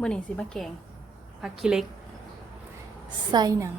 เมื่อนี้สิมาแกงผักขี้เหล็ก ใส่หนัง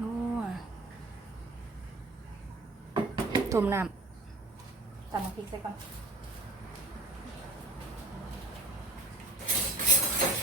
นัวต้มน้ำตำน้ำพริกใส่ก่อน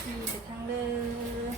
นี่ไปทางเลย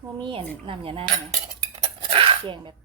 โมมีอันน้ำยาหน้าไหมแกงแบบ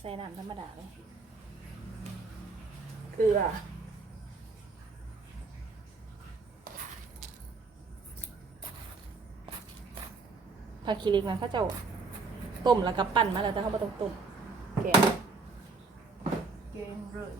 ใส่น้ำธรรมดาเลยเกลือ ผักคีริกนั้นเขาจะเอาต้มแล้วก็ปั่นมาแล้วแต่เขาไม่ต้องต้มแกงแกงเลย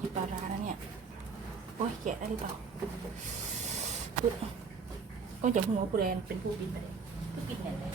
มีปลาร้านะเนี่ยโอ้ยแกะได้หรือเปล่าปึ๊ดก็จะหัวปูแดนเป็นผู้บินไปเลยผู้บินเนี่ยเลย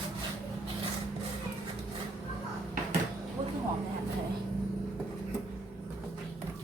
โอ้ยคือหอมนะฮะเลย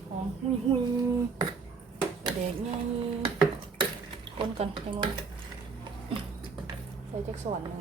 หอมหุยหุยกระเดกไงคนก่อนจังนู้นใส่แจ็คส่วนหนึ่ง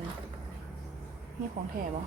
นี่ของแถบอ่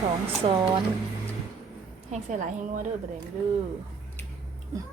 สองซ้อน แห้งใส่หลายแห้งนัวเด้อประเด็นเด้ออืม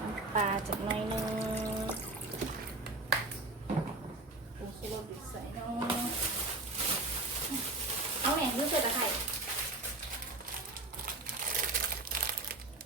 น้ำปลาจากหน้อยหนึง ปูส ใส่น้องเอาแหน่ลืมใส่ตะไคร้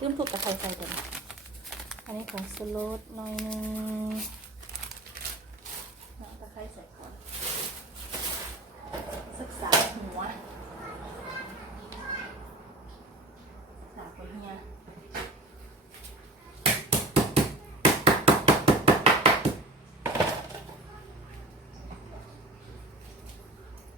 ลืมถูกตะไคร้ใส่ตัวนี้อันนี้ของสโลดหน่อยหนึงตะไคร้ใส่ก่อนศึกษาหัวศึกษาคนเฮีย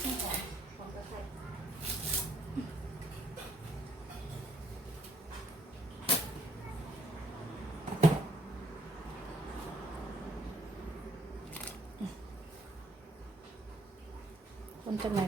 ให้หอมหอมตะไคร้ คนจากไห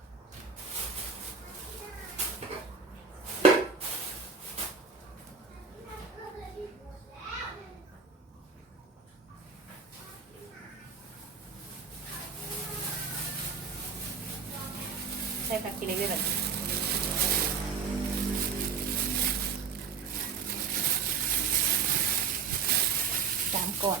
ก่อน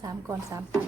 สามก่อนสามปัน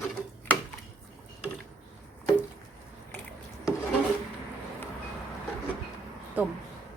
ต้ม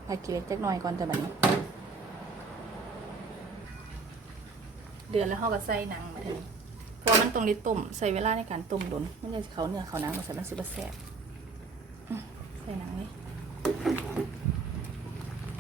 ผักกินเล็กจักหน่อยก่อนจะแบบนี้ เดือนแล้วเขาก็ใส่หนังมาเถอะเพราะมันตรงนี้ต้มใส่เวลาในการต้มดนมันจะเขาเนื้อเขานังมาใส่มันสิบแซ่บใส่หนังนี่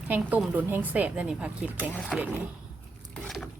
แห้งต้มโดนแห้งแซ่บเลยนี่ผักขีดแกงผักขีดนี่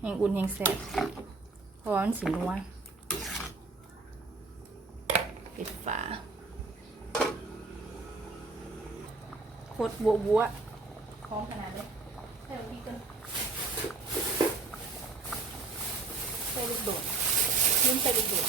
แห้งอุ่นแห้งแซ่บเพราะมันสีนัวปิดฝาโคตรบัวบัวคล้องขนาดเลยใส่ลงพี่กันใส่ลูกโดดยื่นใส่ลูกโดด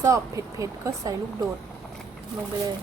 ชอบเผ็ดๆก็ใส่ลูกโดดลงไปเลยอื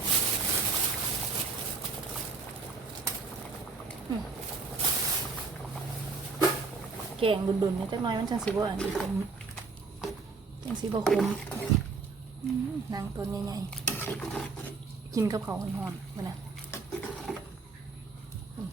ม แกงดุนๆเนี่ยจักหน้อยมันจังสิบ่อันนี้คมจังสิบ่คมอืมนางตัวใหญ่ๆกินกับเขาวหอนๆมานะอืม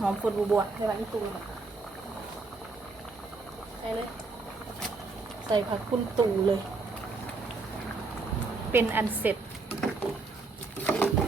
หอมฝดบัวๆใส่ใบอีตูเลยใส่เลย ใส่ผักคุณตูเลย เป็นอันเสร็จ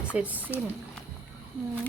เสร็จสิ้นอืม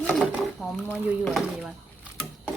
หอมนัวยั่วๆดีว่ะ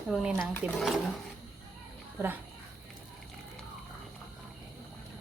แล้วเบิ่งในหนังเต็มเลยเนาะดูนะ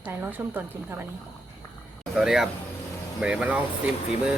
ไปรอชมตอนกินครับอันนี้ สวัสดีครับเหมือนมาลองซิมฝีมือ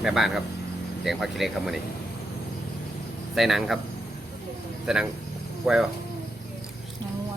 แม่บ้านครับแกงผักขี้เหล็กครับมื้อนี้ใส่หนังครับใส่หนังกล้วยบ่หนังนัว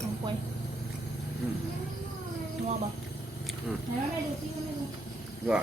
หนังกล้วยอืมนัวบ่อืมไหนว่าแม่ดูซิว่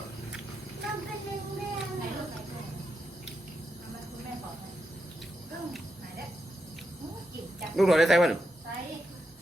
ลูกหลอได้ใส่บ้างใส่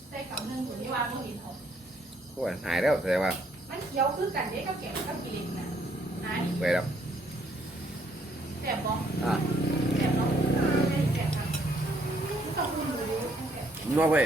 ใส่กับหนึ่งถุงนี่วางลงหินหอมโอ้ยหายแล้วใส่ว่า มันเขียวคือกันเด็กกับแก่ก็กิเลนนะหายไปแล้วแสบบ้องแสบบ้องไม่แสบครับต้องคุณรู้นัวเว้ย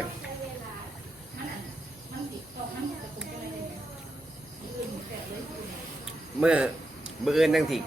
เมื่อ มืออื่นทั้งที่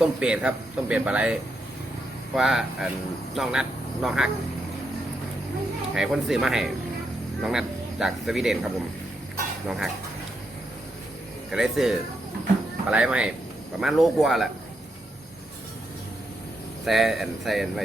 ต้มเป็ดครับ ต้มเป็ดปลาไหลเพราะว่าอันน้องนัดน้องฮักให้คนซื้อมาให้น้องนัดจากสวีเดนครับผมน้องฮัก ก็ได้ซื้อปลาไหลมาให้ประมาณโลกว่าละแซนแซนไว้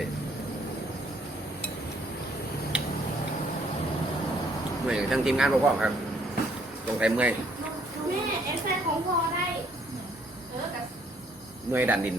เหมือนทั้งทีมงานบอกพ่อครับตรงไทยเมื่อยแม่เอฟแฟของพอได้ หน่วยดันดิน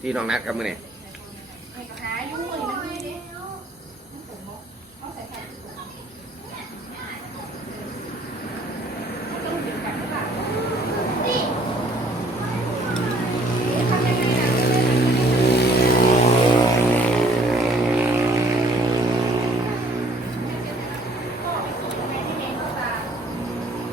ที่น้องนัดกับมือเนี่ย ใหร่ย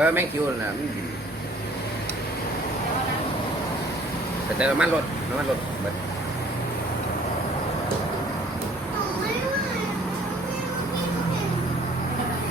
ออแมงคิวน่ะมันดีแต่มันลดมันลด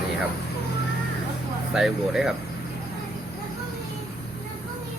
นี่ครับ ใส่โดดได้ครับ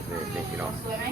นี่นี่พี่น้อง สวยไหม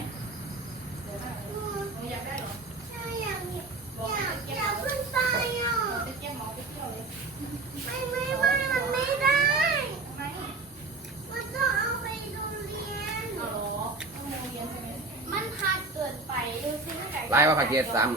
ผักเกีสาม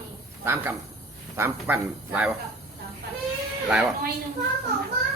สามกำสามปั่นลายวะลายวะ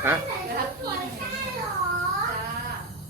ฮะ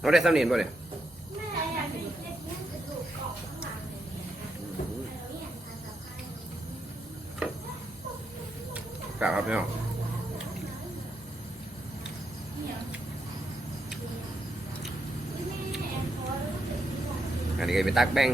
เราได้สำเนียงบ่เนี่ยกลับครับพี่น้องอันนี้ก็ไปตักแบง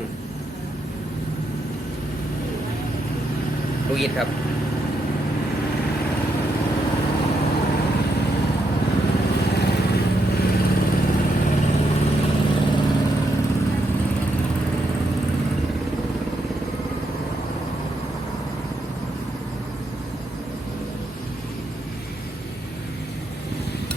ลูกอินครับ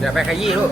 อย่ไปขยี้ลูก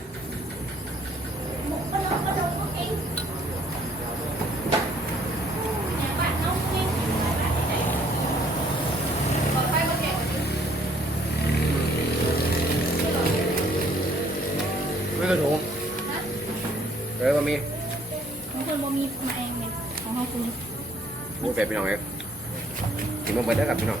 ด้อครับพี่น้อง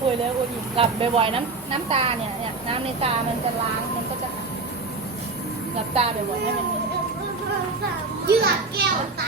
อวยเลยโอวยอีหลับบ่อยๆน้ำน้ำตาเนี่ยน้ำในตามันจะล้างมันก็จะหลับตาบ่อยๆให้มัน เหยื่อแก้วตา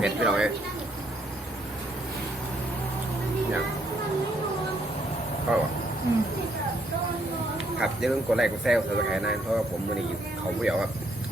เป็ดพี่น้องเอ้ยยังมันไม่โดนก็อืมโดนโดนครับอย่าลืมกดไลค์กดแชร์กดซับสไครต์นะเพราะว่าผมวันนี้เขาผู้เดียวครับ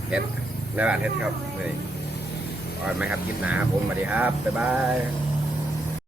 เฮ็ดและบ้านเฮ็ดครับนี่อ่อนไหมครับคลิปหนาครับผมสวัสดีครับบ๊ายบาย